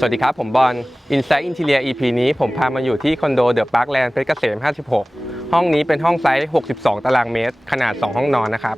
สวัสดีครับ ผมบอล Inside Interior EP นี้ผมพามาอยู่ที่คอนโดเดอะพาร์คแลนด์เพชรเกษม 56 ห้องนี้เป็นห้องไซส์ 62 ตารางเมตร ขนาด 2 ห้องนอนนะครับ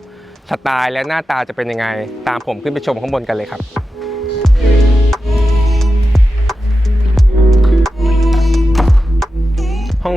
สไตล์และหน้าตาจะเป็นยังไง ตามผมขึ้นไปชมข้างบนกันเลยครับ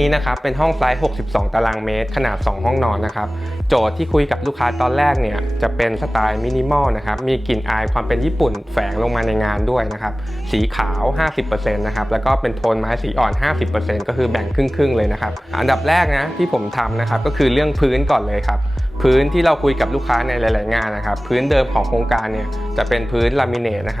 นี้นะครับเป็นห้องไซส์ 62 ตารางเมตร ขนาด 2 ห้องนอนนะครับโจทย์ที่คุยกับลูกค้าตอนแรกเนี่ยจะเป็นสไตล์มินิมอลนะครับมีกลิ่นอายความเป็นญี่ปุ่นแฝงลงมาในงานด้วยนะครับสีขาว 50%นะครับแล้วก็เป็นโทนไม้สีอ่อน 50%ก็คือแบ่งครึ่งๆเลยนะครับอันดับแรกนะที่ผมทำนะครับก็คือเรื่องพื้นก่อนเลยครับ พื้นที่เราคุยกับลูกค้าในหลาย ๆ งานนะครับ พื้นเดิมของโครงการเนี่ยจะเป็นพื้นลามิเนตนะค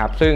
รับ ซึ่ง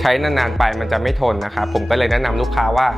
ใช้นาน ๆ ไปมันจะไม่ทนนะครับ ผมก็เลยแนะนำลูกค้าว่า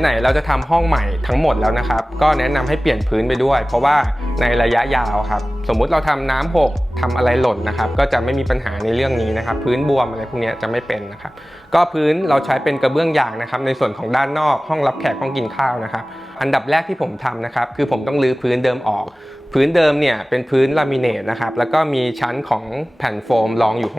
ไหน ๆ เราจะทำห้องใหม่ทั้งหมดแล้วนะครับ ก็แนะนำให้เปลี่ยนพื้นไปด้วย เพราะว่าในระยะยาวครับ สมมุติเราทำน้ำหกทำอะไรหล่นนะครับ ก็จะไม่มีปัญหาในเรื่องนี้นะครับ พื้นบวมอะไรพวกนี้จะไม่เป็นนะครับ ก็พื้นเราใช้เป็นกระเบื้องยางนะครับ ในส่วนของด้านนอกห้องรับแขกห้องกินข้าวนะครับ อันดับแรกที่ผมทำนะครับ คือผมต้องรื้อพื้นเดิมออก พื้นเดิมเนี่ยเป็นพื้นลามิเนตนะครับแล้วก็มีชั้นของแผ่นโฟมรองอยู่ข้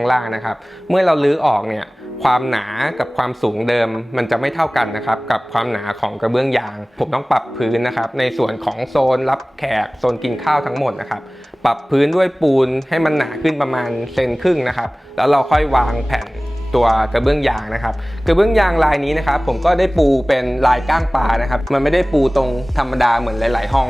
างล่างนะครับ เมื่อเราลื้อออกเนี่ยความหนากับความสูงเดิมมันจะไม่เท่ากันนะครับ กับความหนาของกระเบื้องยาง ผมต้องปรับพื้นนะครับ ในส่วนของโซนรับแขกโซนกินข้าวทั้งหมดนะครับ ปรับพื้นด้วยปูนให้มันหนาขึ้นประมาณเซนครึ่งนะครับ แล้วเราค่อยวางแผ่นตัวกระเบื้องยางนะครับกระเบื้องยางลายนี้นะครับ ผมก็ได้ปูเป็นลายก้างปลานะครับ มันไม่ได้ปูตรงธรรมดาเหมือนหลาย ๆ ห้อง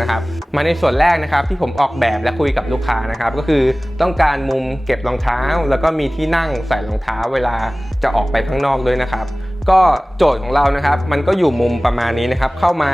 นะครับ มาในส่วนแรกนะครับที่ผมออกแบบและคุยกับลูกค้านะครับ ก็คือต้องการมุมเก็บรองเท้า แล้วก็มีที่นั่งใส่รองเท้าเวลาจะออกไปข้างนอกด้วยนะครับ ก็โจทย์ของเรานะครับ มันก็อยู่มุมประมาณนี้นะครับ เข้ามา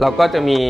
เราก็จะมี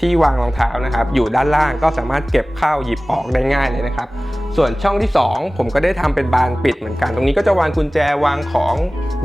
ที่วางรองเท้านะครับ อยู่ด้านล่างก็สามารถเก็บเข้าหยิบออกได้ง่ายเลยนะครับ ส่วนช่องที่ 2 ผมก็ได้ทำเป็นบานปิดเหมือนกัน ตรงนี้ก็จะวางกุญแจวางของ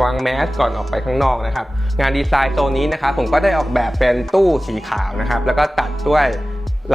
วางแมสก่อนออกไปข้างนอกนะครับ งานดีไซน์โซนนี้นะครับ ผมก็ได้ออกแบบเป็นตู้สีขาวนะครับ แล้วก็ตัดด้วย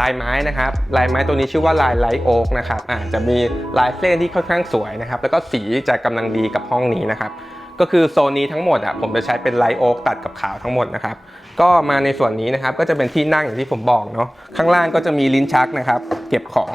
ลายไม้นะครับ ลายไม้ตัวนี้ชื่อว่าลายไลท์โอ๊กนะครับอ่าจะมีลายเส้นที่ค่อนข้างสวยนะครับ แล้วก็สีจะกำลังดีกับห้องนี้นะครับ ก็คือโซนนี้ทั้งหมดอะผมจะใช้เป็นไลท์โอ๊กตัดกับขาวทั้งหมดนะครับ ก็มาในส่วนนี้นะครับก็จะเป็นที่นั่งอย่างที่ผมบอกเนาะข้างล่างก็จะมีลิ้นชักนะครับ เก็บของ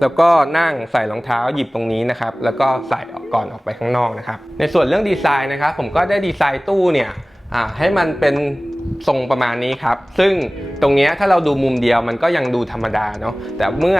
แล้วก็นั่งใส่รองเท้าหยิบตรงนี้นะครับ แล้วก็ใส่ออกก่อนออกไปข้างนอกนะครับ ในส่วนเรื่องดีไซน์นะครับ ผมก็ได้ดีไซน์ตู้เนี่ยให้มันเป็นทรงประมาณนี้ครับ ซึ่งตรงนี้ถ้าเราดูมุมเดียวมันก็ยังดูธรรมดาเนาะแต่เมื่อ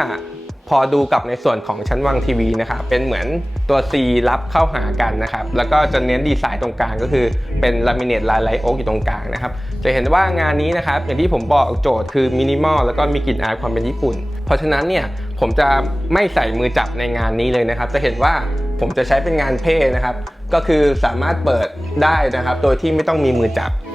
พอดูกับในส่วนของชั้นวางทีวีนะครับเป็นเหมือนตัว C รับเข้าหากันนะครับแล้วก็จะเน้นดีไซน์ตรงกลางก็คือเป็นลามิเนตลายไลโอกอยู่ตรงกลางนะครับจะเห็นว่างานนี้นะครับอย่างที่ผมบอกโจทย์คือมินิมอลแล้วก็มีกลิ่นอายความเป็นญี่ปุ่น เพราะฉะนั้นเนี่ยผมจะไม่ใส่มือจับในงานนี้เลยนะครับ จะเห็นว่าผมจะใช้เป็นงานเพ่นะครับ ก็คือสามารถเปิดได้นะครับ โดยที่ไม่ต้องมีมือจับ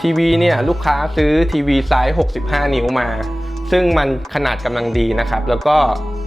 ทีวีเนี่ยลูกค้าซื้อทีวีไซส์ 65 นิ้วมา ซึ่งมันขนาดกำลังดีนะครับ แล้วก็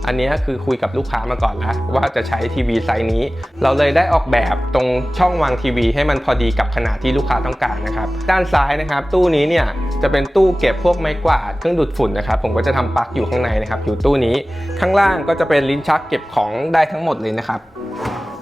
อันนี้คือคุยกับลูกค้ามาก่อนแล้วว่าจะใช้ทีวีไซส์นี้ เราเลยได้ออกแบบตรงช่องวางทีวี ให้มันพอดีกับขนาดที่ลูกค้าต้องการนะครับ ด้านซ้ายนะครับ ตู้นี้เนี่ยจะเป็นตู้เก็บพวกไม้กวาดเครื่องดูดฝุ่นนะครับ ผมก็จะทำปลั๊กอยู่ข้างในนะครับ อยู่ตู้นี้ข้างล่างก็จะเป็นลิ้นชักเก็บของได้ทั้งหมดเลยนะครับ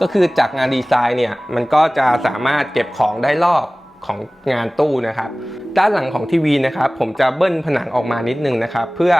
ก็คือจากงานดีไซน์เนี่ยมันก็จะสามารถเก็บของได้รอบ ของงานตู้นะครับ ด้านหลังของทีวีนะครับผมจะเบิ้ลผนังออกมานิดนึงนะครับ เพื่อ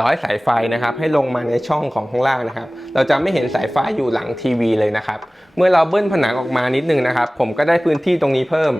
ร้อยสายไฟนะครับ ให้ลงมาในช่องของข้างล่างนะครับ เราจะไม่เห็นสายไฟอยู่หลังทีวีเลยนะครับ เมื่อเราเบิ้ลผนังออกมานิดนึงนะครับ ผมก็ได้พื้นที่ตรงนี้เพิ่ม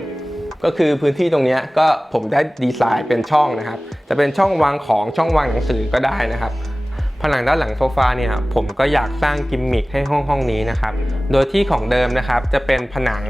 ก็คือพื้นที่ตรงนี้ก็ผมได้ดีไซน์เป็นช่องนะครับ จะเป็นช่องวางของช่องวางหนังสือก็ได้นะครับ ผนังด้านหลังโซฟาเนี่ยผมก็อยากสร้างกิมมิคให้ห้องห้องนี้นะครับ โดยที่ของเดิมนะครับจะเป็นผนัง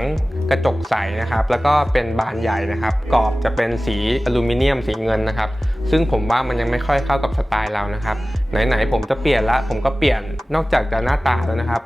กระจกใสนะครับ แล้วก็เป็นบานใหญ่นะครับกรอบจะเป็นสีอลูมิเนียมสีเงินนะครับ ซึ่งผมว่ามันยังไม่ค่อยเข้ากับสไตล์เรานะครับ ไหนๆผมจะเปลี่ยนละผมก็เปลี่ยนนอกจากจะหน้าตาแล้วนะครับ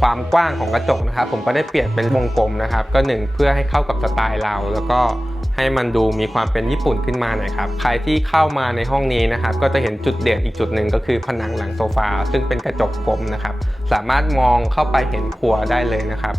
ความกว้างของกระจกนะครับ ผมก็ได้เปลี่ยนเป็นวงกลมนะครับ ก็หนึ่งเพื่อให้เข้ากับสไตล์เราแล้วก็ ให้มันดูมีความเป็นญี่ปุ่นขึ้นมาหน่อยครับใครที่เข้ามาในห้องนี้นะครับก็จะเห็นจุดเด่นอีกจุดหนึ่งก็คือผนังหลังโซฟา ซึ่งเป็นกระจกกลมนะครับสามารถมองเข้าไปเห็นครัวได้เลยนะครับ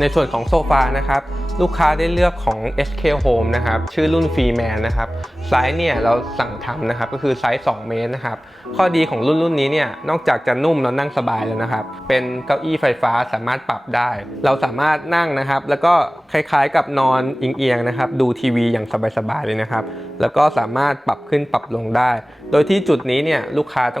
ในส่วนของโซฟานะครับลูกค้าได้เลือกของ SK Home นะครับชื่อรุ่นฟรีแมนนะครับไซส์เนี่ยเราสั่งทำนะครับก็คือไซส์2เมตรนะครับข้อดีของรุ่นรุ่นนี้เนี่ยนอกจากจะนุ่มแล้วนั่งสบายแล้วนะครับเป็นเก้าอี้ไฟฟ้าสามารถปรับได้ เราสามารถนั่งนะครับแล้วก็คล้ายๆกับนอนอิงเอียงๆนะครับดูทีวีอย่างสบายๆเลยนะครับแล้วก็สามารถปรับขึ้นปรับลงได้ โดยที่จุดนี้เนี่ยลูกค้าต้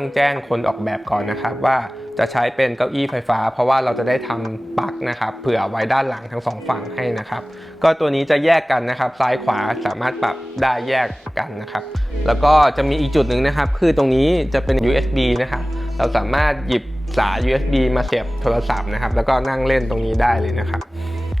องแจ้งคนออกแบบก่อนนะครับว่า จะใช้เป็นเก้าอี้ไฟฟ้า เพราะว่าเราจะได้ทำปลั๊กนะครับเผื่อไว้ด้านหลังทั้งสองฝั่งให้นะครับ ก็ตัวนี้จะแยกกันนะครับ ซ้ายขวาสามารถปรับได้แยกกันนะครับ แล้วก็จะมีอีกจุดหนึ่งนะครับ คือตรงนี้จะเป็น USB นะครับเราสามารถหยิบสาย USB มาเสียบโทรศัพท์นะครับ แล้วก็นั่งเล่นตรงนี้ได้เลยนะครับ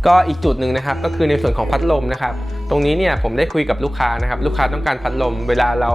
ก็อีกจุดหนึ่งนะครับก็คือในส่วนของพัดลมนะครับ ตรงนี้เนี่ยผมได้คุยกับลูกค้านะครับ ลูกค้าต้องการพัดลมเวลาเรา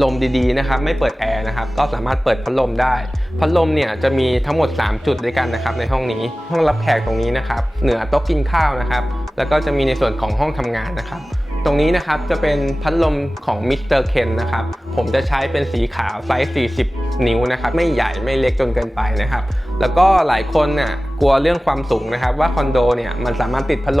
ลมดีๆนะครับ ไม่เปิดแอร์นะครับ ก็สามารถเปิดพัดลมได้ พัดลมเนี่ยจะมีทั้งหมด 3 จุดด้วยกันนะครับในห้องนี้ห้องรับแขกตรงนี้นะครับ เหนือโต๊ะกินข้าวนะครับ แล้วก็จะมีในส่วนของห้องทำงานนะครับ ตรงนี้นะครับจะเป็นพัดลมของมิสเตอร์เคนนะครับ ผมจะใช้เป็นสีขาวไซส์ 40 นิ้วนะครับ ไม่ใหญ่ไม่เล็กจนเกินไปนะครับ แล้วก็หลายคนน่ะกลัวเรื่องความสูงนะครับ ว่าคอนโดเนี่ยมันสามารถติดพัดล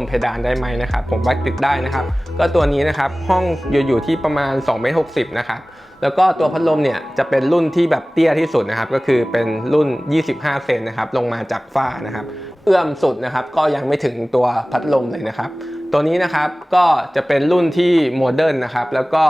มเพดานได้ไหมนะครับ ผมว่าติดได้นะครับ ก็ตัวนี้นะครับห้องอยู่อยู่ที่ประมาณ2เมตร60นะครับแล้วก็ตัวพัดลมเนี่ยจะเป็นรุ่นที่แบบเตี้ยที่สุดนะครับ ก็คือเป็นรุ่น 25 เซนนะครับ ลงมาจากฝ้านะครับ เอื้อมสุดนะครับ ก็ยังไม่ถึงตัวพัดลมเลยนะครับ ตัวนี้นะครับก็จะเป็นรุ่นที่โมเดิร์นนะครับแล้วก็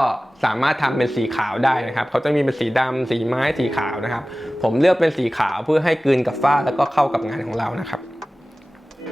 สามารถทำเป็นสีขาวได้นะครับเขาจะมีเป็นสีดำสีไม้สีขาวนะครับ ผมเลือกเป็นสีขาวเพื่อให้กลืนกับฝ้าแล้วก็เข้ากับงานของเรานะครับ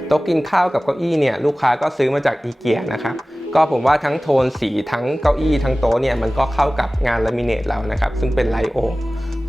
โต๊ะกินข้าวกับเก้าอี้เนี่ยลูกค้าก็ซื้อมาจากอีเกียนะครับ ก็ผมว่าทั้งโทนสีทั้งเก้าอี้ทั้งโต๊ะเนี่ยมันก็เข้ากับงานลามิเนตเรานะครับซึ่งเป็นไลโอ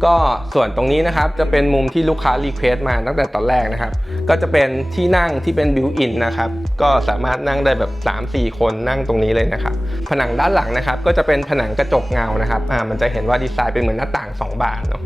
ก็ส่วนตรงนี้นะครับจะเป็นมุมที่ลูกค้ารีเควสต์มาตั้งแต่ตอนแรกนะครับ ก็จะเป็นที่นั่งที่เป็นบิวอินนะครับก็สามารถนั่งได้แบบ 3-4 คนนั่งตรงนี้เลยนะครับผนังด้านหลังนะครับก็จะเป็นผนังกระจกเงานะครับอ่ามันจะเห็นว่าดีไซน์เป็นเหมือนหน้าต่าง 2 บานเนาะ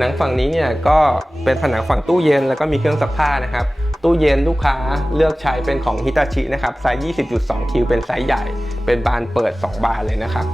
นังฝั่งนี้เนี่ยก็เป็นผนังฝั่งตู้เย็นแล้วก็มีเครื่องซักผ้านะครับ ตู้เย็นลูกค้าเลือกใช้เป็นของฮิตาชินะครับไซส์ 20.2 คิวเป็นไซส์ใหญ่ เป็นบานเปิด 2 บานเลยนะครับ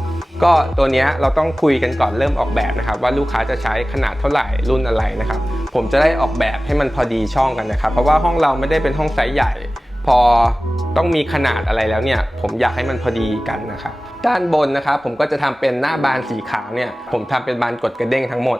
ก็ตัวเนี้ยเราต้องคุยกันก่อนเริ่มออกแบบนะครับ ว่าลูกค้าจะใช้ขนาดเท่าไหร่รุ่นอะไรนะครับ ผมจะได้ออกแบบให้มันพอดีช่องกันนะครับ เพราะว่าห้องเราไม่ได้เป็นห้องไซส์ใหญ่ พอต้องมีขนาดอะไรแล้วเนี่ย ผมอยากให้มันพอดีกันนะครับด้านบนนะครับผมก็จะทำเป็นหน้าบานสีขาวเนี่ยผมทำเป็นบานกดกระเด้งทั้งหมด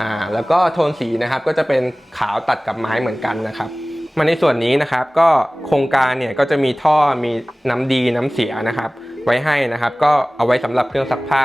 อ่าแล้วก็โทนสีนะครับก็จะเป็นขาวตัดกับไม้เหมือนกันนะครับมาในส่วนนี้นะครับก็โครงการเนี่ยก็จะมีท่อมีน้ำดีน้ำเสียนะครับ ไว้ให้นะครับ ก็เอาไว้สำหรับเครื่องซักผ้า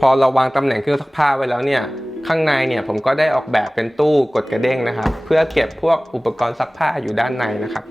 พอเราวางตำแหน่งเครื่องซักผ้าไว้แล้วเนี่ยข้างในเนี่ยผมก็ได้ออกแบบเป็นตู้กดกระเด้งนะครับ เพื่อเก็บพวกอุปกรณ์ซักผ้าอยู่ด้านในนะครับ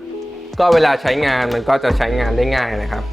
ก็เวลาใช้งานมันก็จะใช้งานได้ง่ายนะครับ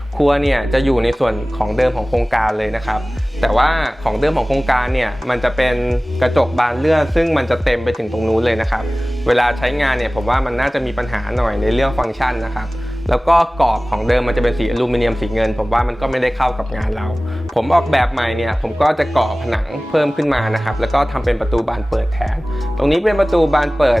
ครัวเนี่ยจะอยู่ในส่วนของเดิมของโครงการเลยนะครับ แต่ว่าของเดิมของโครงการเนี่ยมันจะเป็นกระจกบานเลื่อนซึ่งมันจะเต็มไปถึงตรงนู้นเลยนะครับ เวลาใช้งานเนี่ยผมว่ามันน่าจะมีปัญหาหน่อยในเรื่องฟังก์ชันนะครับแล้วก็กรอบของเดิมมันจะเป็นสีอลูมิเนียมสีเงิน ผมว่ามันก็ไม่ได้เข้ากับงานเรา ผมออกแบบใหม่เนี่ยผมก็จะก่อผนังเพิ่มขึ้นมานะครับ แล้วก็ทำเป็นประตูบานเปิดแทน ตรงนี้เป็นประตูบานเปิด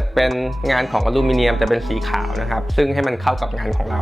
เป็นงานของอลูมิเนียมจะเป็นสีขาวนะครับ ซึ่งให้มันเข้ากับงานของเรา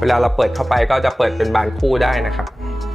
เวลาเราเปิดเข้าไปก็จะเปิดเป็นบานคู่ได้นะครับ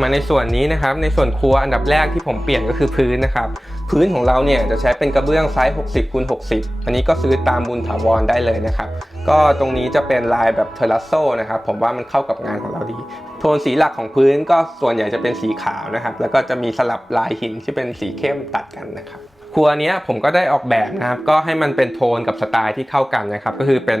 มาในส่วนนี้นะครับ ในส่วนครัวอันดับแรกที่ผมเปลี่ยนก็คือพื้นนะครับ พื้นของเราเนี่ยจะใช้เป็นกระเบื้องไซส์ 60คูณ60 อันนี้ก็ซื้อตามบุญถาวรได้เลยนะครับ ก็ตรงนี้จะเป็นลายแบบเทอร์รัสโซนะครับ ผมว่ามันเข้ากับงานของเราดี โทนสีหลักของพื้นก็ส่วนใหญ่จะเป็นสีขาวนะครับ แล้วก็จะมีสลับลายหินที่เป็นสีเข้มตัดกันนะครับ ครัวเนี้ยผมก็ได้ออกแบบนะครับ ก็ให้มันเป็นโทนกับสไตล์ที่เข้ากันนะครับ ก็คือเป็น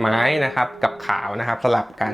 ไม้นะครับกับขาวนะครับสลับกัน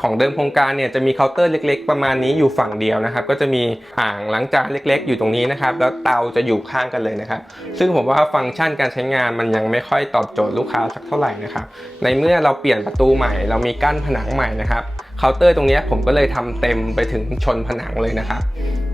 ของเดิมโครงการเนี่ยจะมีเคาน์เตอร์เล็ก ๆ ประมาณนี้อยู่ฝั่งเดียวนะครับ ก็จะมีอ่างล้างจานเล็ก ๆ อยู่ตรงนี้นะครับ แล้วเตาจะอยู่ข้างกันเลยนะครับ ซึ่งผมว่าฟังก์ชันการใช้งานมันยังไม่ค่อยตอบโจทย์ลูกค้าสักเท่าไหร่นะครับ ในเมื่อเราเปลี่ยนประตูใหม่ เรามีกั้นผนังใหม่นะครับเคาน์เตอร์ตรงนี้ผมก็เลยทำเต็มไปถึงชนผนังเลยนะครับ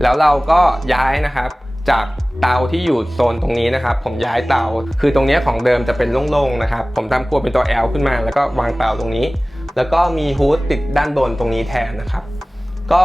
แล้วเราก็ย้ายนะครับ จากเตาที่อยู่โซนตรงนี้นะครับ ผมย้ายเตา คือตรงนี้ของเดิมจะเป็นโล่งๆนะครับ ผมทำครัวเป็นตัว L ขึ้นมา แล้วก็วางเตาตรงนี้ แล้วก็มีฮูดติดด้านบนตรงนี้แทนนะครับ ก็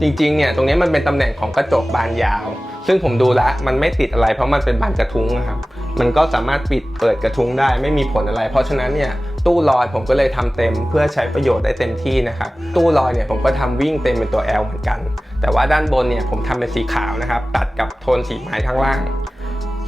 จริงๆเนี่ยตรงนี้มันเป็นตำแหน่งของกระจกบานยาว ซึ่งผมดูแล้วมันไม่ติดอะไรเพราะมันเป็นบานกระทุ้งนะครับ มันก็สามารถปิดเปิดกระทุ้งได้ไม่มีผลอะไร เพราะฉะนั้นเนี่ย ตู้ลอยผมก็เลยทำเต็มเพื่อใช้ประโยชน์ได้เต็มที่นะครับตู้ลอยเนี่ยผมก็ทำวิ่งเต็มเป็นตัว L เหมือนกัน แต่ว่าด้านบนเนี่ยผมทำเป็นสีขาวนะครับ ตัดกับโทนสีไม้ข้างล่าง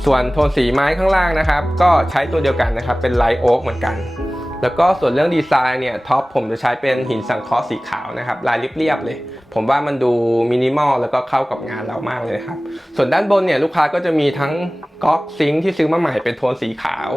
ส่วนโทนสีไม้ข้างล่างนะครับ ก็ใช้ตัวเดียวกันนะครับ เป็นไลท์โอ๊กเหมือนกัน แล้วก็ส่วนเรื่องดีไซน์เนี่ยท็อปผมจะใช้เป็นหินสังเคราะห์สีขาวนะครับลายเรียบๆเลย ผมว่ามันดูมินิมอลแล้วก็เข้ากับงานเรามากเลยครับส่วนด้านบนเนี่ยลูกค้าก็จะมีทั้งก๊อกซิงที่ซื้อมาใหม่เป็นโทนสีขาว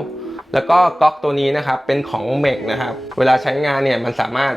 แล้วก็ก๊อกตัวนี้นะครับเป็นของเมกนะครับเวลาใช้งานเนี่ยมันสามารถ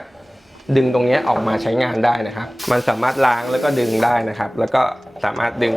ดึงตรงนี้ออกมาใช้งานได้นะครับ มันสามารถล้างแล้วก็ดึงได้นะครับ แล้วก็สามารถดึง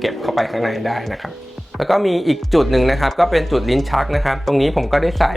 เก็บเข้าไปข้างในได้นะครับ แล้วก็มีอีกจุดหนึ่งนะครับ ก็เป็นจุดลิ้นชักนะครับ ตรงนี้ผมก็ได้ใส่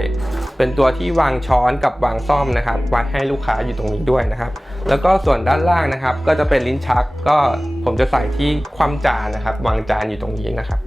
เป็นตัวที่วางช้อนกับวางซ่อมนะครับไว้ให้ลูกค้าอยู่ตรงนี้ด้วยนะครับ แล้วก็ส่วนด้านล่างนะครับ ก็จะเป็นลิ้นชักก็ผมจะใส่ที่ความจานนะครับ วางจานอยู่ตรงนี้นะครับ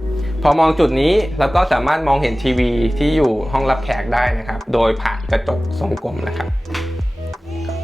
พอมองจุดนี้เราก็สามารถมองเห็นทีวีที่อยู่ห้องรับแขกได้นะครับ โดยผ่านกระจกทรงกลมนะครับ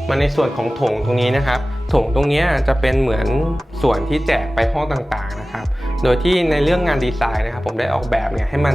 มาในส่วนของโถงตรงนี้นะครับโถงตรงนี้จะเป็นเหมือนส่วนที่แจกไปห้องต่างๆนะครับ โดยที่ในเรื่องงานดีไซน์นะครับผมได้ออกแบบเนี่ยให้มัน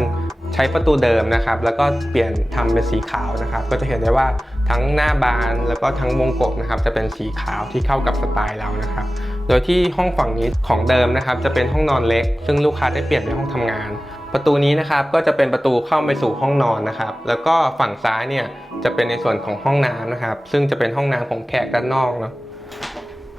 ใช้ประตูเดิมนะครับ แล้วก็เปลี่ยนทำเป็นสีขาวนะครับ ก็จะเห็นได้ว่าทั้งหน้าบานแล้วก็ทั้งวงกบนะครับ จะเป็นสีขาวที่เข้ากับสไตล์เรานะครับ โดยที่ห้องฝั่งนี้ของเดิมนะครับ จะเป็นห้องนอนเล็ก ซึ่งลูกค้าได้เปลี่ยนเป็นห้องทำงาน ประตูนี้นะครับก็จะเป็นประตูเข้าไปสู่ห้องนอนนะครับ แล้วก็ฝั่งซ้ายเนี่ยจะเป็นในส่วนของห้องน้ำนะครับ ซึ่งจะเป็นห้องน้ำของแขกด้านนอกเนาะ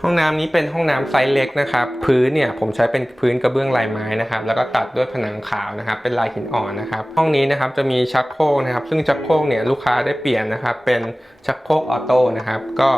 ห้องน้ำนี้เป็นห้องน้ำไซส์เล็กนะครับ พื้นเนี่ยผมใช้เป็นพื้นกระเบื้องลายไม้นะครับ แล้วก็ตัดด้วยผนังขาวนะครับ เป็นลายหินอ่อนนะครับ ห้องนี้นะครับจะมีชักโครกนะครับ ซึ่งชักโครกเนี่ยลูกค้าได้เปลี่ยนนะครับ เป็นชักโครกออโต้นะครับ ก็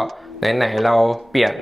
ไหนๆเราเปลี่ยน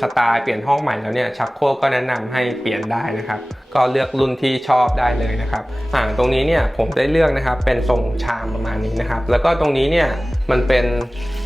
สไตล์เปลี่ยนห้องใหม่แล้วเนี่ยชักโครกก็แนะนำให้เปลี่ยนได้นะครับ ก็เลือกรุ่นที่ชอบได้เลยนะครับอ่างตรงนี้เนี่ยผมได้เลือกนะครับเป็นทรงชามประมาณนี้นะครับ แล้วก็ตรงนี้เนี่ยมันเป็น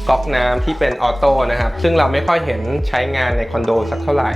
ก๊อกน้ำที่เป็นออโต้นะครับ ซึ่งเราไม่ค่อยเห็นใช้งานในคอนโดสักเท่าไหร่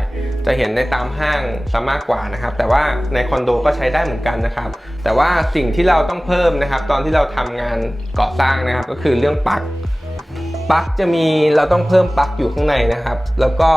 จะเห็นในตามห้างซะมากกว่านะครับ แต่ว่าในคอนโดก็ใช้ได้เหมือนกันนะครับ แต่ว่าสิ่งที่เราต้องเพิ่มนะครับ ตอนที่เราทำงานก่อสร้างนะครับ ก็คือเรื่องปลั๊กปลั๊กจะมีเราต้องเพิ่มปลั๊กอยู่ข้างในนะครับ แล้วก็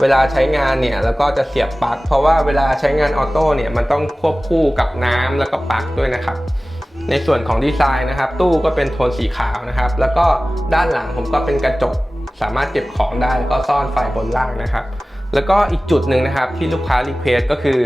เวลาใช้งานเนี่ยแล้วก็จะเสียบปลั๊กเพราะว่าเวลาใช้งานออโต้เนี่ยมันต้องควบคู่กับน้ำแล้วก็ปลั๊กด้วยนะครับ ในส่วนของดีไซน์นะครับ ตู้ก็เป็นโทนสีขาวนะครับ แล้วก็ด้านหลังผมก็เป็นกระจกสามารถเก็บของได้แล้วก็ซ่อนไฟบนล่างนะครับ แล้วก็อีกจุดหนึ่งนะครับที่ลูกค้ารีเควสก็คือ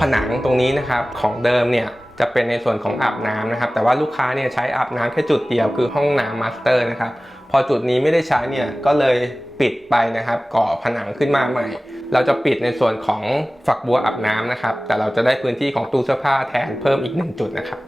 ผนังตรงนี้นะครับของเดิมเนี่ยจะเป็นในส่วนของอาบน้ำนะครับ แต่ว่าลูกค้าเนี่ยใช้อาบน้ำแค่จุดเดียวคือห้องน้ำมาสเตอร์นะครับ พอจุดนี้ไม่ได้ใช้เนี่ยก็เลยปิดไปนะครับ ก่อผนังขึ้นมาใหม่ เราจะปิดในส่วนของฝักบัวอาบน้ำนะครับ แต่เราจะได้พื้นที่ของตู้เสื้อผ้าแทนเพิ่มอีกหนึ่งจุดนะครับ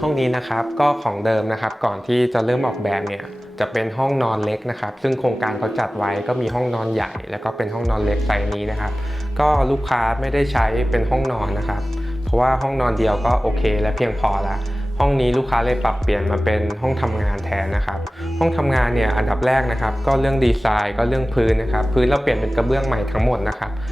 ห้องนี้นะครับก็ของเดิมนะครับ ก่อนที่จะเริ่มออกแบบเนี่ยจะเป็นห้องนอนเล็กนะครับ ซึ่งโครงการเขาจัดไว้ก็มีห้องนอนใหญ่ แล้วก็เป็นห้องนอนเล็กไซส์นี้นะครับ ก็ลูกค้าไม่ได้ใช้เป็นห้องนอนนะครับ เพราะว่าห้องนอนเดียวก็โอเค และเพียงพอละ ห้องนี้ลูกค้าเลยปรับเปลี่ยนมาเป็นห้องทำงานแทนนะครับ ห้องทำงานเนี่ยอันดับแรกนะครับ ก็เรื่องดีไซน์ก็เรื่องพื้นนะครับ พื้นเราเปลี่ยนเป็นกระเบื้องใหม่ทั้งหมดนะครับ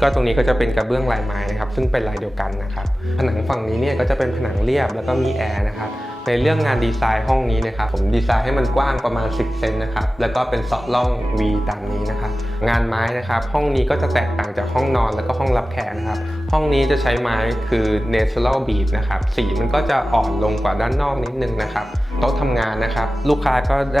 ก็ตรงนี้ก็จะเป็นกระเบื้องลายไม้นะครับ ซึ่งเป็นลายเดียวกันนะครับ ผนังฝั่งนี้เนี่ยก็จะเป็นผนังเรียบแล้วก็มีแอร์นะครับ ในเรื่องงานดีไซน์ห้องนี้นะครับผมดีไซน์ให้มันกว้างประมาณ 10 เซนนะครับแล้วก็เป็นเสาะล่อง V ตามนี้นะครับงานไม้นะครับ ห้องนี้ก็จะแตกต่างจากห้องนอนแล้วก็ห้องรับแขกนะครับ ห้องนี้จะใช้ไม้คือ natural bead นะครับสีมันก็จะอ่อนลงกว่าด้านนอกนิดนึงนะครับโต๊ะทำงานนะครับ ลูกค้าก็ไ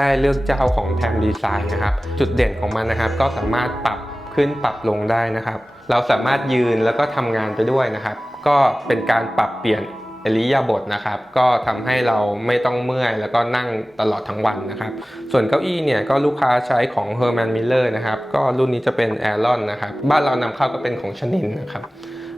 ด้เลือกเจ้าของแทมดีไซน์นะครับจุดเด่นของมันนะครับ ก็สามารถปรับขึ้นปรับลงได้นะครับ เราสามารถยืนแล้วก็ทำงานไปด้วยนะครับ ก็เป็นการปรับเปลี่ยน อริยาบทนะครับ ก็ทำให้เราไม่ต้องเมื่อย แล้วก็นั่งตลอดทั้งวันนะครับ ส่วนเก้าอี้เนี่ยก็ลูกค้าใช้ของ Herman Miller นะครับ ก็รุ่นนี้จะเป็น Aeron นะครับ บ้านเรานำเข้าก็เป็นของชนินนะครับ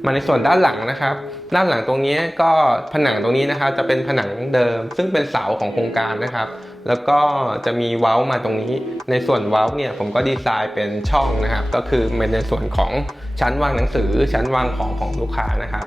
มาในส่วนด้านหลังนะครับ ด้านหลังตรงนี้ก็ผนังตรงนี้นะครับ จะเป็นผนังเดิม ซึ่งเป็นเสาของโครงการนะครับ แล้วก็จะมีเว้ามาตรงนี้ ในส่วนเว้าเนี่ยผมก็ดีไซน์เป็นช่องนะครับ ก็คือเป็นในส่วนของชั้นวางหนังสือชั้นวางของของลูกค้านะครับ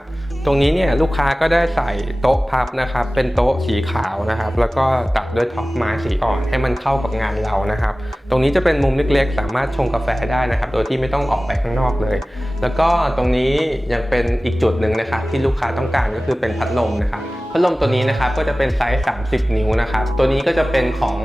ตรงนี้เนี่ยลูกค้าก็ได้ใส่โต๊ะพับนะครับ เป็นโต๊ะสีขาวนะครับ แล้วก็ตัดด้วยท็อปไม้สีอ่อนให้มันเข้ากับงานเรานะครับ ตรงนี้จะเป็นมุมเล็กๆ สามารถชงกาแฟได้นะครับ โดยที่ไม่ต้องออกไปข้างนอกเลย แล้วก็ตรงนี้ยังเป็นอีกจุดหนึ่งนะครับที่ลูกค้าต้องการก็คือเป็นพัดลมนะครับพัดลมตัวนี้นะครับก็จะเป็นไซส์ 30 นิ้วนะครับ ตัวนี้ก็จะเป็นของ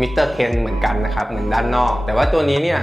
มิสเตอร์เคนเหมือนกันนะครับ เหมือนด้านนอก แต่ว่าตัวนี้เนี่ย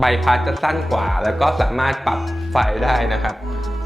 ใบพัดจะสั้นกว่า แล้วก็สามารถปรับไฟได้นะครับ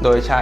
โดยใช้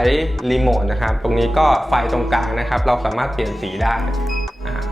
รีโมทนะครับ ตรงนี้ก็ไฟตรงกลางนะครับ เราสามารถเปลี่ยนสีได้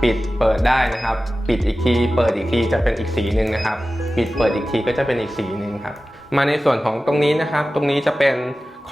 ปิดเปิดได้นะครับ ปิดอีกที เปิดอีกทีจะเป็นอีกสีหนึ่งนะครับ ปิดเปิดอีกทีก็จะเป็นอีกสีหนึ่งครับ มาในส่วนของตรงนี้นะครับ ตรงนี้จะเป็น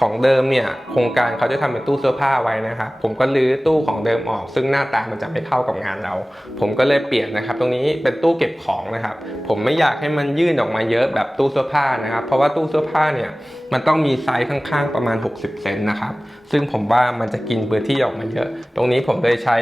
ของเดิมเนี่ยโครงการเขาจะทำเป็นตู้เสื้อผ้าไว้นะครับผมก็รื้อตู้ของเดิมออก ซึ่งหน้าตามันจะไม่เข้ากับงานเรา ผมก็เลยเปลี่ยนนะครับ ตรงนี้เป็นตู้เก็บของนะครับ ผมไม่อยากให้มันยื่นออกมาเยอะแบบตู้เสื้อผ้านะครับ เพราะว่าตู้เสื้อผ้าเนี่ยมันต้องมีไซส์ข้างๆประมาณ 60 เซนนะครับ ซึ่งผมว่ามันจะกินพื้นที่ออกมาเยอะ ตรงนี้ผมเลยใช้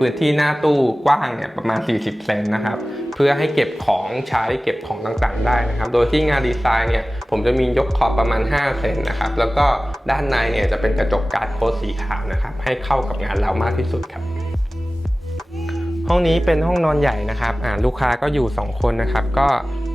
พื้นที่หน้าตู้กว้างเนี่ยประมาณ 40 เซนนะครับ เพื่อให้เก็บของใช้เก็บของต่างๆ ได้นะครับ โดยที่งานดีไซน์เนี่ยผมจะมียกขอบประมาณ 5 เซนนะครับ แล้วก็ด้านในเนี่ยจะเป็นกระจกการ์ดโค้ดสีขาวนะครับ ให้เข้ากับงานเรามากที่สุดครับห้องนี้เป็นห้องนอนใหญ่นะครับลูกค้าก็อยู่ 2 คนนะครับ ก็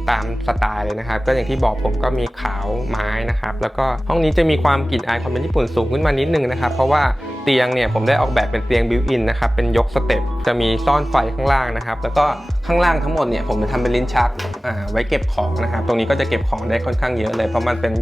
ตามสไตล์เลยนะครับ ก็อย่างที่บอกผมก็มีขาวไม้นะครับ แล้วก็ห้องนี้จะมีความกลิ่นอายความเป็นญี่ปุ่นสูงขึ้นมานิดนึงนะครับ เพราะว่าเตียงเนี่ยผมได้ออกแบบเป็นเตียงบิวอินนะครับ เป็นยกสเต็ป จะมีซ่อนไฟข้างล่างนะครับ แล้วก็ข้างล่างทั้งหมดเนี่ยผมจะทำเป็นลิ้นชักอ่าไว้เก็บของนะครับ ตรงนี้ก็จะเก็บของได้ค่อนข้างเยอะเลย เพราะมันเป็น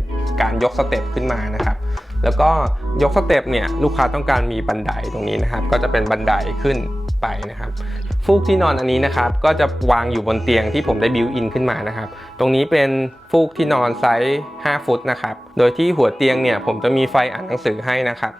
การยกสเต็ปขึ้นมานะครับแล้วก็ยกสเต็ปเนี่ยลูกค้าต้องการมีบันไดตรงนี้นะครับ ก็จะเป็นบันไดขึ้น ไปนะครับฟูกที่นอนอันนี้นะครับก็จะวางอยู่บนเตียงที่ผมได้บิวอินขึ้นมานะครับตรงนี้เป็นฟูกที่นอนไซส์ 5 ฟุตนะครับโดยที่หัวเตียงเนี่ยผมจะมีไฟอ่านหนังสือให้นะครับ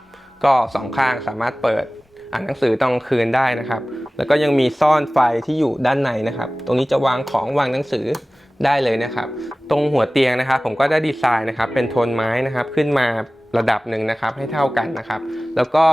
ก็สองข้างสามารถเปิดอ่านหนังสือตอนกลางคืนได้นะครับ แล้วก็ยังมีซ่อนไฟที่อยู่ด้านในนะครับ ตรงนี้จะวางของวางหนังสือได้เลยนะครับ ตรงหัวเตียงนะครับ ผมก็ได้ดีไซน์นะครับ เป็นโทนไม้นะครับ ขึ้นมาระดับหนึ่งนะครับ ให้เท่ากันนะครับ แล้วก็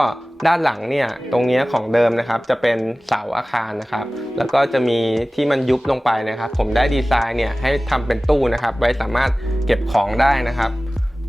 ด้านหลังเนี่ยตรงนี้ของเดิมนะครับจะเป็นเสาอาคารนะครับ แล้วก็จะมีที่มันยุบลงไปนะครับ ผมได้ดีไซน์เนี่ยให้ทำเป็นตู้นะครับ ไว้สามารถเก็บของได้นะครับ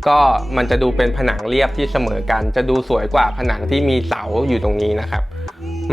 ก็มันจะดูเป็นผนังเรียบที่เสมอกัน จะดูสวยกว่าผนังที่มีเสาอยู่ตรงนี้นะครับ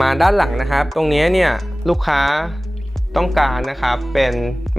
มาด้านหลังนะครับ ตรงนี้เนี่ยลูกค้าต้องการนะครับเป็น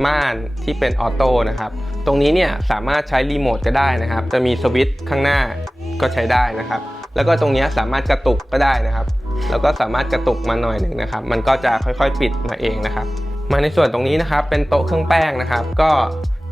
ม่านที่เป็นออโต้นะครับ ตรงนี้เนี่ยสามารถใช้รีโมทก็ได้นะครับ จะมีสวิตช์ข้างหน้าก็ใช้ได้นะครับ แล้วก็ตรงนี้สามารถกระตุกก็ได้นะครับ แล้วก็สามารถกระตุกมาหน่อยหนึ่งนะครับ มันก็จะค่อยๆปิดมาเองนะครับ มาในส่วนตรงนี้นะครับ เป็นโต๊ะเครื่องแป้งนะครับ ก็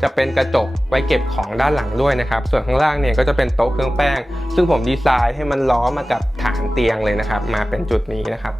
จะเป็นกระจกไว้เก็บของด้านหลังด้วยนะครับ ส่วนข้างล่างเนี่ยก็จะเป็นโต๊ะเครื่องแป้ง ซึ่งผมดีไซน์ให้มันล้อมากับฐานเตียงเลยนะครับ มาเป็นจุดนี้นะครับ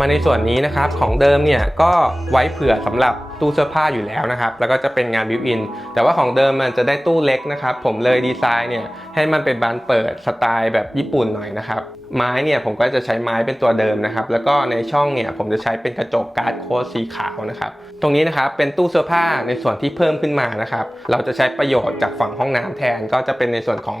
มาในส่วนนี้นะครับของเดิมเนี่ยก็ไว้เผื่อสำหรับตู้เสื้อผ้าอยู่แล้วนะครับ แล้วก็จะเป็นงานบิวอิน แต่ว่าของเดิมมันจะได้ตู้เล็กนะครับ ผมเลยดีไซน์เนี่ยให้มันเป็นบานเปิดสไตล์แบบญี่ปุ่นหน่อยนะครับ ไม้เนี่ยผมก็จะใช้ไม้เป็นตัวเดิมนะครับ แล้วก็ในช่องเนี่ยผมจะใช้เป็นกระจกการ์ดโค้ดสีขาวนะครับ ตรงนี้นะครับเป็นตู้เสื้อผ้าในส่วนที่เพิ่มขึ้นมานะครับ เราจะใช้ประโยชน์จากฝั่งห้องน้ำแทน ก็จะเป็นในส่วนของ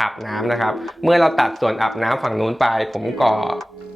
อาบน้ำนะครับ เมื่อเราตัดส่วนอาบน้ำฝั่งนู้นไป ผมก่อ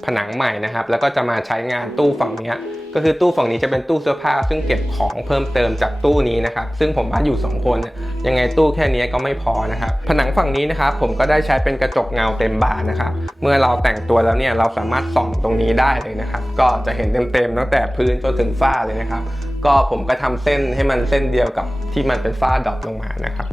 ผนังใหม่นะครับ แล้วก็จะมาใช้งานตู้ฝั่งนี้ก็คือตู้ฝั่งนี้จะเป็นตู้เสื้อผ้า ซึ่งเก็บของเพิ่มเติมจากตู้นี้นะครับ ซึ่งผมว่าอยู่ 2 คนเนี่ยยังไงตู้แค่นี้ก็ไม่พอนะครับ ผนังฝั่งนี้นะครับผมก็ได้ใช้เป็นกระจกเงาเต็มบานนะครับ เมื่อเราแต่งตัวแล้วเนี่ยเราสามารถส่องตรงนี้ได้เลยนะครับ ก็จะเห็นเต็มๆตั้งแต่พื้นจนถึงฝ้าเลยนะครับ ก็ผมก็ทำเส้นให้มันเส้นเดียวกับที่มันเป็นฝ้าดรอปลงมานะครับ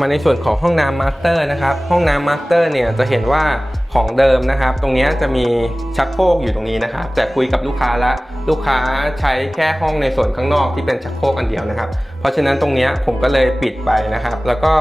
มาในส่วนของห้องน้ำมาสเตอร์นะครับห้องน้ำมาสเตอร์เนี่ยจะเห็นว่าของเดิมนะครับ ตรงนี้จะมีชักโครกอยู่ตรงนี้นะครับ แต่คุยกับลูกค้าแล้วลูกค้าใช้แค่ห้องในส่วนข้างนอกที่เป็นชักโครกอันเดียวนะครับ เพราะฉะนั้นตรงนี้ผมก็เลยปิดไปนะครับ แล้วก็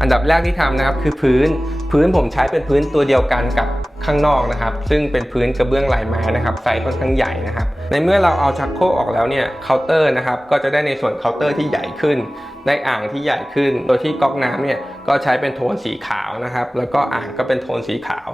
อันดับแรกที่ทำนะครับคือพื้นพื้นผมใช้เป็นพื้นตัวเดียวกันกับ ข้างนอกนะครับ ซึ่งเป็นพื้นกระเบื้องลายไม้นะครับไซส์ค่อนข้างใหญ่นะครับ ในเมื่อเราเอาชักโครกออกแล้วเนี่ยเคาน์เตอร์นะครับก็จะได้ในส่วนเคาน์เตอร์ที่ใหญ่ขึ้น ได้อ่างที่ใหญ่ขึ้น โดยที่ก๊อกน้ำเนี่ยก็ใช้เป็นโทนสีขาวนะครับ แล้วก็อ่างก็เป็นโทนสีขาว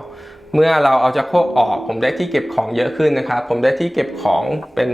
เมื่อเราเอาชักโครกออก ผมได้ที่เก็บของเยอะขึ้นนะครับ ผมได้ที่เก็บของเป็น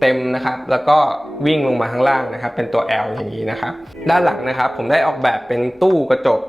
เต็มนะครับ แล้วก็วิ่งลงมาข้างล่างนะครับ เป็นตัว L อย่างนี้นะครับ ด้านหลังนะครับ ผมได้ออกแบบเป็นตู้กระจก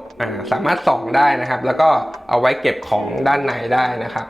สามารถส่องได้นะครับ แล้วก็เอาไว้เก็บของด้านในได้นะครับ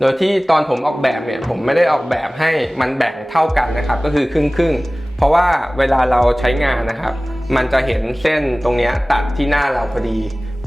โดยที่ตอนผมออกแบบเนี่ยผมไม่ได้ออกแบบให้มันแบ่งเท่ากันนะครับ ก็คือครึ่งครึ่งเพราะว่าเวลาเราใช้งานนะครับ มันจะเห็นเส้นตรงนี้ตัดที่หน้าเราพอดี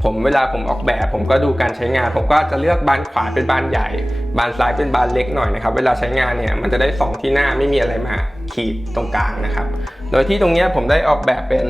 ผมเวลาผมออกแบบ ผมก็ดูการใช้งาน ผมก็จะเลือกบานขวาเป็นบานใหญ่ บานซ้ายเป็นบานเล็กหน่อยนะครับ เวลาใช้งานเนี่ยมันจะได้สองที่หน้าไม่มีอะไรมาขีดตรงกลางนะครับ โดยที่ตรงเนี้ยผมได้ออกแบบเป็น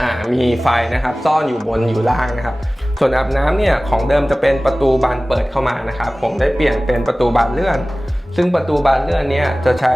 อ่ามีไฟนะครับซ่อนอยู่บนอยู่ล่างนะครับ ส่วนอาบน้ำเนี่ยของเดิมจะเป็นประตูบานเปิดเข้ามานะครับ ผมได้เปลี่ยนเป็นประตูบานเลื่อน ซึ่งประตูบานเลื่อนเนี่ยจะใช้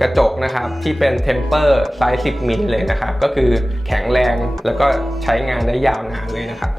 กระจกนะครับที่เป็นเทมเปอร์ไซส์10มิลเลยนะครับก็คือแข็งแรงแล้วก็ใช้งานได้ยาวนานเลยนะครับ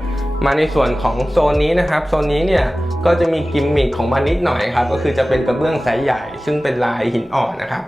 มาในส่วนของโซนนี้นะครับโซนนี้เนี่ยก็จะมีกิมมิคของมันนิดหน่อยครับก็คือจะเป็นกระเบื้องไซส์ใหญ่ ซึ่งเป็นลายหินอ่อนนะครับ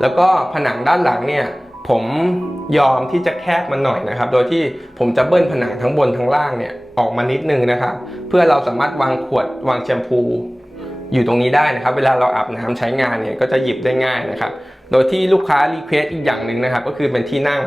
แล้วก็ผนังด้านหลังเนี่ยผมยอมที่จะแคบมันหน่อยนะครับ โดยที่ผมจะเบิ้ลผนังทั้งบนทั้งล่างเนี่ยออกมานิดนึงนะครับ เพื่อเราสามารถวางขวดวางแชมพูอยู่ตรงนี้ได้นะครับ เวลาเราอาบน้ำใช้งานเนี่ยก็จะหยิบได้ง่ายนะครับ โดยที่ลูกค้ารีเควสอีกอย่างหนึ่งนะครับ ก็คือเป็นที่นั่ง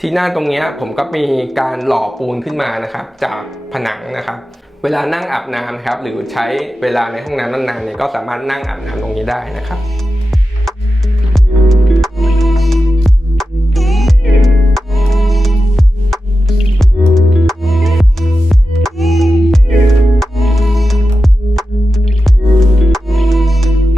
ที่นั่งตรงนี้ผมก็มีการหล่อปูนขึ้นมานะครับ จากผนังนะครับ เวลานั่งอาบน้ำนะครับ หรือใช้เวลาในห้องน้ำนานๆเนี่ยก็สามารถนั่งอาบน้ำตรงนี้ได้นะครับ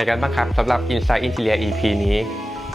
ยังไงกันบ้างครับสำหรับ Inside Interior EP นี้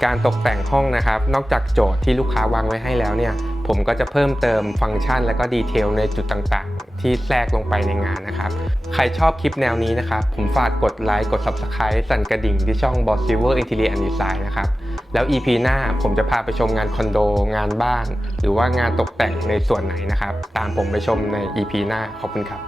การตกแต่งห้องนะครับ นอกจากโจทย์ที่ลูกค้าวางไว้ให้แล้วเนี่ย ผมก็จะเพิ่มเติมฟังก์ชัน และก็ดีเทลในจุดต่างๆ ที่แทรกลงไปในงานนะครับ ใครชอบคลิปแนวนี้นะครับ ผมฝากกดไลค์กด Subscribe สั่นกระดิ่งที่ช่อง Boss Silver Interior and Design นะครับแล้ว EP หน้าผมจะพาไปชมงานคอนโด งานบ้าน หรือว่างานตกแต่งในส่วนไหนนะครับ ตามผมไปชมใน EP หน้าขอบคุณครับ